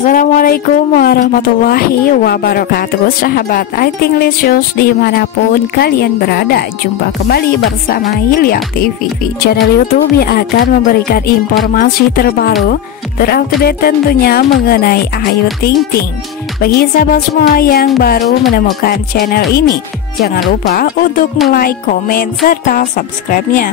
Assalamualaikum warahmatullahi wabarakatuh. Sahabat IT Licious di mana pun kalian berada Jumpa kembali bersama Hilya TV Channel Youtube yang akan memberikan informasi terbaru Terupdate tentunya mengenai Ayu Ting Ting. Bagi sahabat semua yang baru menemukan channel ini Jangan lupa untuk like, komen, serta subscribe-nya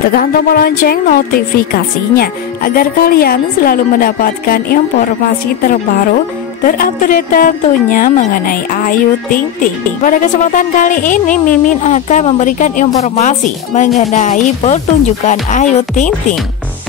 Tekan tombol lonceng notifikasinya agar kalian selalu mendapatkan informasi terbaru terupdate tentunya mengenai Ayu Ting Ting. Pada kesempatan kali ini Mimin akan memberikan informasi mengenai pertunjukan Ayu Ting Ting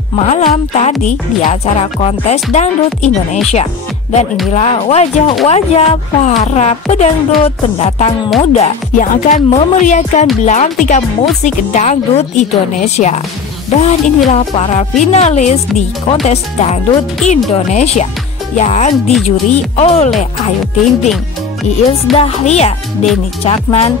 malam tadi di acara kontes dangdut Indonesia. Dan inilah wajah-wajah para pedangdut pendatang muda yang akan memeriahkan belantika musik dangdut Indonesia. Dan inilah para finalis di kontes dangdut Indonesia yang dijuri oleh Ayu Ting Ting, Iis Dahlia, Denny Caknan,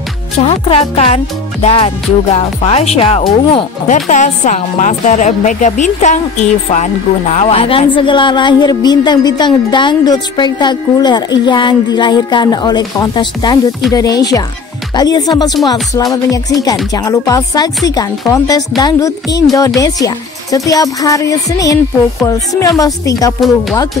Cakrakan, dan juga Fasya Ungu serta sang master mega bintang Ivan Gunawan akan segala lahir bintang-bintang dangdut spektakuler yang dilahirkan oleh kontes dangdut Indonesia bagi sahabat semua, selamat menyaksikan. Jangan lupa saksikan kontes dangdut Indonesia setiap hari Senin pukul 19.30 waktu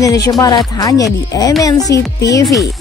Indonesia Barat hanya di MNC TV.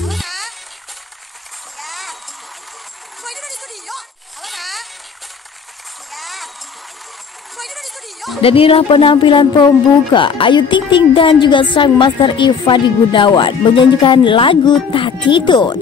Dan inilah penampilan pembuka Ayu Ting Ting dan juga sang master Ivan Gunawan menyanyikan lagu Tatitut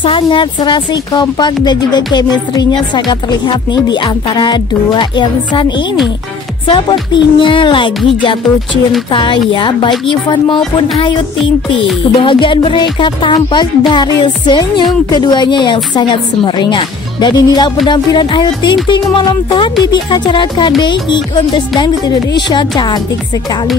sangat serasi kompak dan juga chemistry-nya sangat terlihat nih di antara dua insan ini. Sepertinya lagi jatuh cinta ya baik Ivan maupun Ayu Ting Ting. Kebahagiaan mereka tampak dari senyum keduanya yang sangat semeringah. Dan inilah penampilan Ayu Ting Ting malam tadi di acara KDI Kontes Dangdut Indonesia cantik sekali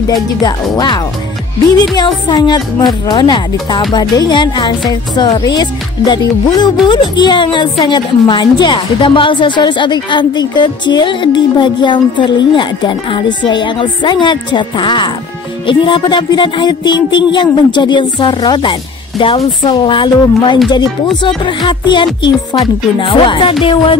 dan juga wow Bibirnya sangat merona ditambah dengan aksesoris dari bulu-bulu yang sangat manja. Ditambah aksesoris antik-antik kecil di bagian telinga dan alisnya yang sangat cetar. Inilah penampilan Ayu Ting Ting yang menjadi sorotan dan selalu menjadi pusat perhatian Ivan Gunawan. Serta dewan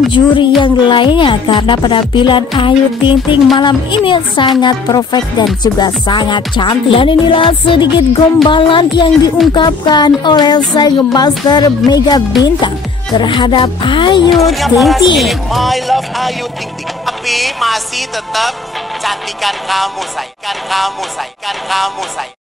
juri yang lainnya karena penampilan Ayu Ting Ting malam ini sangat perfect dan juga sangat cantik. Dan inilah sedikit gombalan yang diungkapkan oleh sang master mega bintang terhadap Ayu Ting Ting My love Ayu Ting Ting tapi masih tetap cantikan kamu saya kan kamu saya kan kamu saya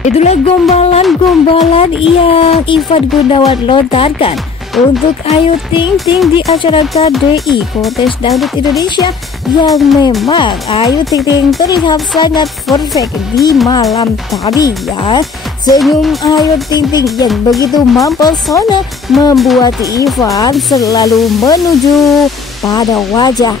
Itulah gombalan-gombalan yang Ivan Gunawan lontarkan untuk Ayu Ting Ting di acara KDI Kontes Dangdut Indonesia yang memang Ayu Ting Ting terlihat sangat perfect di malam tadi ya. Senyum Ayu Ting Ting yang begitu mempesona membuat Ivan selalu menuju pada wajah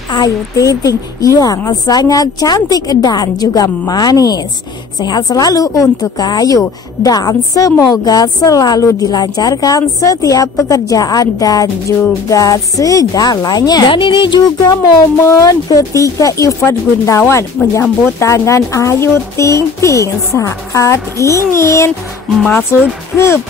Ayu Ting Ting yang sangat cantik dan juga manis. Sehat selalu untuk Ayu dan semoga selalu dilancarkan setiap pekerjaan dan juga segalanya. Dan ini juga momen ketika Ivan Gunawan menyambut tangan Ayu Ting Ting saat ingin masuk ke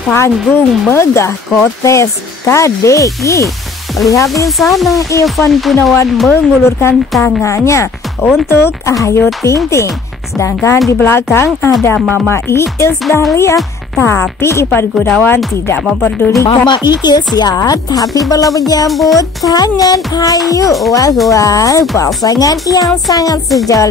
panggung megah kotes KDI. Lihat di sana, Ivan Gunawan mengulurkan tangannya untuk Ayu Ting Ting. Sedangkan di belakang ada Mama Iis Dahlia tapi Ivan Gunawan tidak memperdulikan Mama Iis ya Tapi malah menyambut tangan Ayu Wah wah pasangan yang sangat sejauh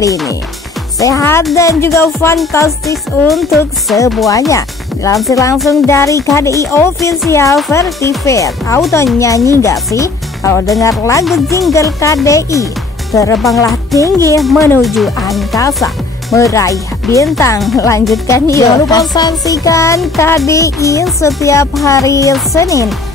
ini Sehat dan juga fantastis untuk semuanya. Langsung langsung dari KDI Official Vertified Auto nyanyi gak sih? Kalau dengar lagu jingle KDI Terbanglah tinggi menuju angkasa. Meraih bintang Lanjutkan yuk. Jangan lupa saksikan KDI setiap hari Senin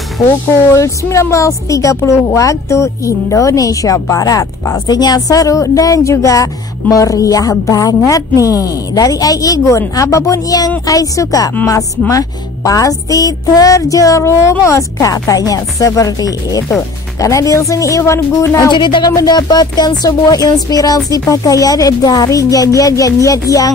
pukul 19.30 waktu Indonesia Barat. Pastinya seru dan juga meriah banget nih. Dari Ai Igun, apa pun yang Ai suka Mas mah pasti terjerumus katanya. Seperti itu. Karena di sini Ivan Guna menceritakan mendapatkan sebuah inspirasi pakaian dari nyanyian-nyanyian yang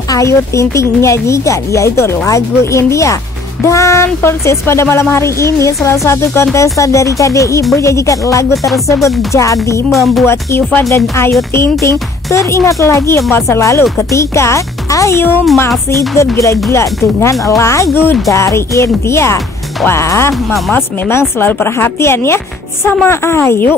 Ayu Ting Ting nyanyikan yaitu lagu India. Dan persis pada malam hari ini salah satu kontestan dari KDI menyanyikan lagu tersebut jadi membuat Ivan dan Ayu Ting Ting teringat lagi masa lalu ketika Ayu masih tergila-gila dengan lagu dari India. Wah, Mamas memang selalu perhatian ya sama Ayu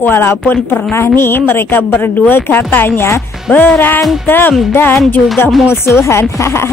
walaupun pernah nih mereka berdua katanya berantem dan juga musuhan.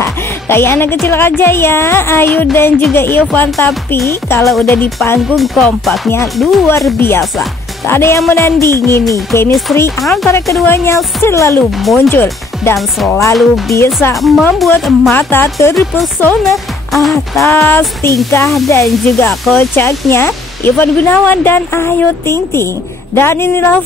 Kayak anak kecil aja ya, Ayu dan juga Ivan tapi kalau udah di panggung kompaknya luar biasa. Tak ada yang menandingi nih, chemistry antara keduanya selalu muncul dan selalu bisa membuat mata terpesona atas tingkah dan juga kocaknya Ivan Gunawan dan Ayu Ting Ting. Dan inilah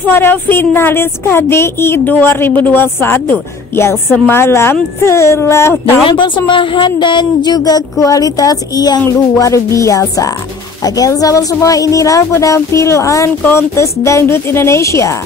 para finalis KDI 2021 yang semalam telah dengan persembahan dan juga kualitas yang luar biasa. Oke sahabat semua inilah penampilan kontes dangdut Indonesia.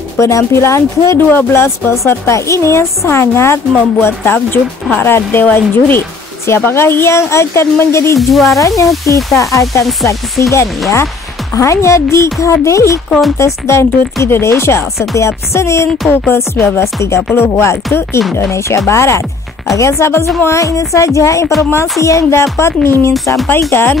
Penampilan ke-12 peserta ini sangat membuat takjub para dewan juri. Siapakah yang akan menjadi juaranya kita akan saksikan ya hanya di KDI Kontes Dangdut Indonesia setiap Senin pukul 19.30 waktu Indonesia Barat. Oke sahabat semua ini saja informasi yang dapat Mimin sampaikan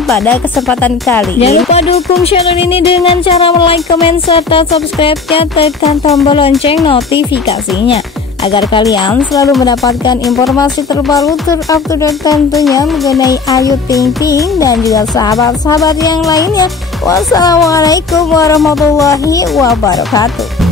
pada kesempatan kali ini. Jangan lupa dukung channel ini dengan cara like, komen, serta subscribe-nya tekan tombol lonceng notifikasinya agar kalian selalu mendapatkan informasi terbaru terupdate tentunya mengenai Ayu Ting Ting dan juga sahabat-sahabat yang lainnya. Wassalamualaikum warahmatullahi wabarakatuh.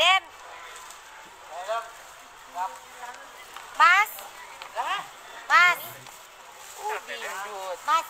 Den Mas. Mas. Mas.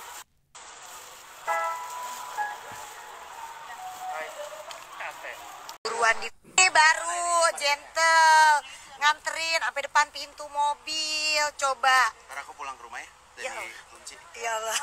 Buruan di ini baru gentle. Nganterin sampai depan pintu mobil. Coba. Ntar aku pulang ke rumah ya. Ya. kunci. Ya Allah.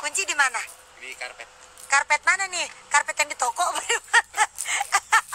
Kunci di mana? Di karpet. karpet mana nih? Karpet yang di toko apa di mana?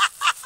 Lu bawa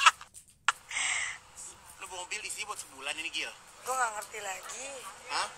mobil isi buat sebulan ini Gil. gue nggak ngerti lagi Hah?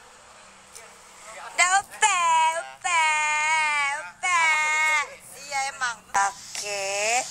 Upe, upe, upe. Iya emang. Oke.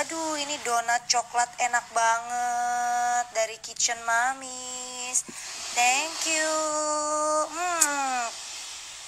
Aduh, ini donat coklat enak banget dari Kitchen Mamis. Thank you. Hmm.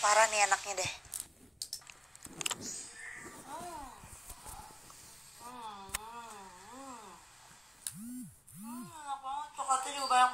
Parah nih enaknya deh.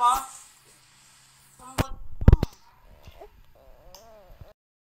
Hmm,